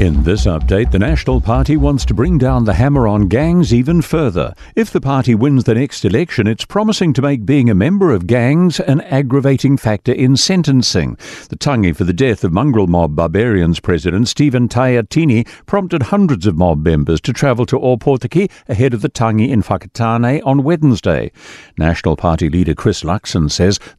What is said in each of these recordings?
In this update, the National Party wants to bring down the hammer on gangs even further. If the party wins the next election, it's promising to make being a member of gangs an aggravating factor in sentencing. The tangi for the death of mongrel mob barbarians president Stephen Taiatini prompted hundreds of mob members to travel to Opotiki ahead of the tangi in Whakatane on Wednesday. National Party leader Chris Luxon says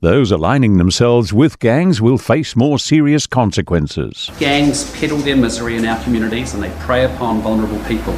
those aligning themselves with gangs will face more serious consequences. Gangs peddle their misery in our communities and they prey upon vulnerable people.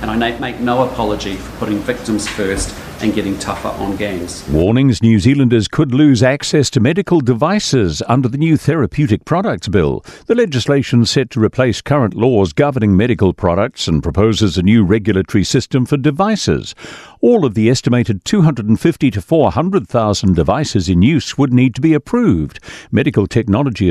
And I make no apology for putting victims first and getting tougher on gangs. Warnings New Zealanders could lose access to medical devices under the new Therapeutic Products Bill. The legislation set to replace current laws governing medical products and proposes a new regulatory system for devices. All of the estimated 250 to 400,000 devices in use would need to be approved. Medical Technology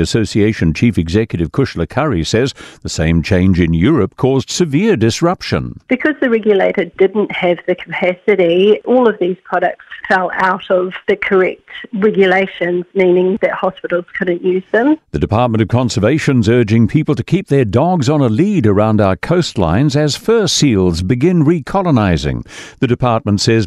Association Chief Executive Kushla Curry says the same change in Europe caused severe disruption. Because the regulator didn't have the capacity, all of these products fell out of the correct regulations, meaning that hospitals couldn't use them. The Department of Conservation's urging people to keep their dogs on a lead around our coastlines as fur seals begin recolonising. The department says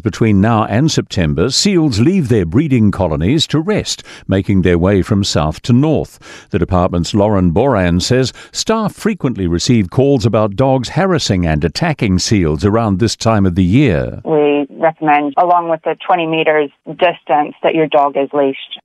between now and September, seals leave their breeding colonies to rest, making their way from south to north. The department's Lauren Boran says staff frequently receive calls about dogs harassing and attacking seals around this time of the year. We recommend, along with the 20 meters distance, that your dog is leashed.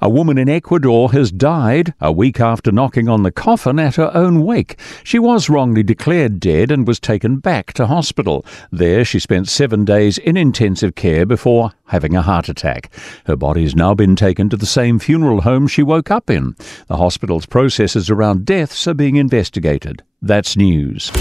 A woman in Ecuador has died a week after knocking on the coffin at her own wake. She was wrongly declared dead and was taken back to hospital. There, she spent seven days in intensive care before having a heart attack. Her body has now been taken to the same funeral home she woke up in. The hospital's processes around deaths are being investigated. That's news.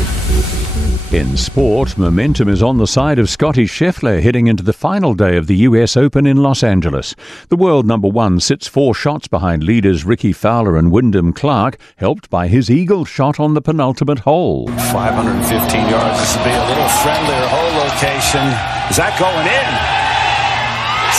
In sport, momentum is on the side of Scottie Scheffler heading into the final day of the US Open in Los Angeles. The world number one sits four shots behind leaders Rickie Fowler and Wyndham Clark, helped by his eagle shot on the penultimate hole. 515 yards. This will be a little friendlier hole location. Is that going in?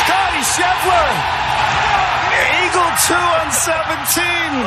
Scottie Scheffler! Eagle 2 on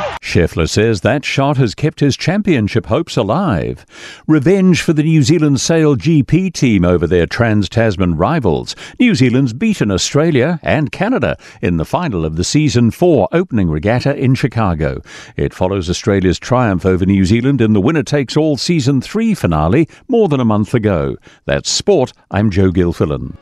17. Scheffler says that shot has kept his championship hopes alive. Revenge for the New Zealand SailGP team over their Trans Tasman rivals. New Zealand's beaten Australia and Canada in the final of the season four opening regatta in Chicago. It follows Australia's triumph over New Zealand in the winner takes all season three finale more than a month ago. That's sport. I'm Joe Gilfillan.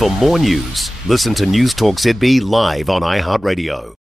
For more news, listen to Newstalk ZB live on iHeartRadio.